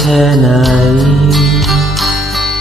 แค่ไหน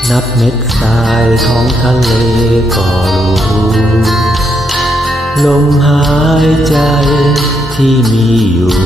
นับเม็ดทรายท้องทะเลก็รู้ ลมหายใจที่มีอยู่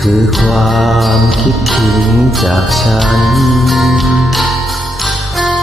คือความคิดถึงจากฉัน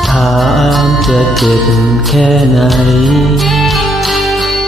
ถามจะเจ็บแค่ไหน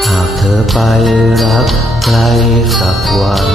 หากเธอไปรักใครสักวัน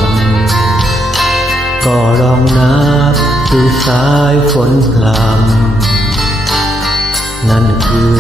ก็ลองนับดูสายฝนพลำนั่นคือ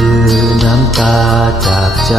น้ำตาจากใจ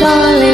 ก็เลย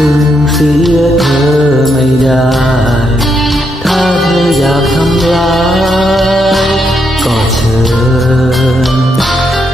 ฉันจึงเสียเธอไม่ได้ ถ้าเธออยากทำร้ายก็เชิญ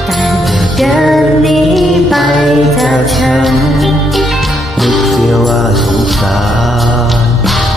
แต่อย่าเดินหนีไปจากฉัน นึกเสียว่าสงสาร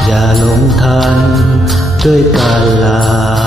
อย่าหลงทันด้วยการลา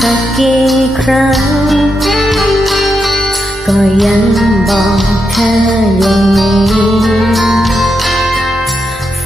สักกี่ครั้ง ก็ยังบอกเธออย่างนี้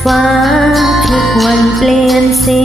ฟ้าทุกวันเปลี่ยนสี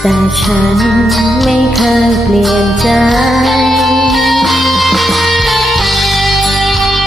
แต่ฉันไม่เคยเปลี่ยนใจ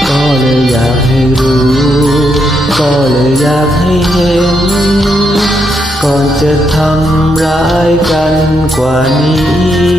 ก็เลยอยากให้รู้ ก็เลยอยากให้เห็น ก่อนจะทำร้ายกันกว่านี้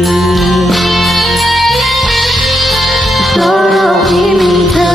เพราะโลกนี้มีเธอ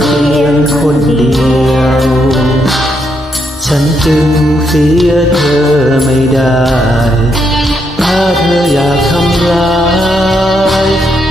เพียงคนเดียว ฉันจึงเสียเธอไม่ได้ ถ้าเธออยากทำร้าย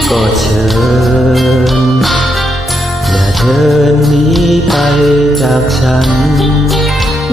ก็เชิญ อย่าเดินหนีไปจากฉัน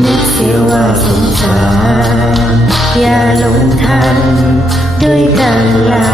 นึกเสียว่าสงสารอย่าหลงทางด้วยการลา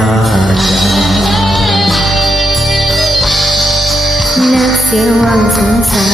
นึกเสียว่าสงสา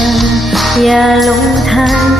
รอย่าหลงทาง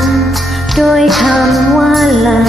ด้วยคำว่าลา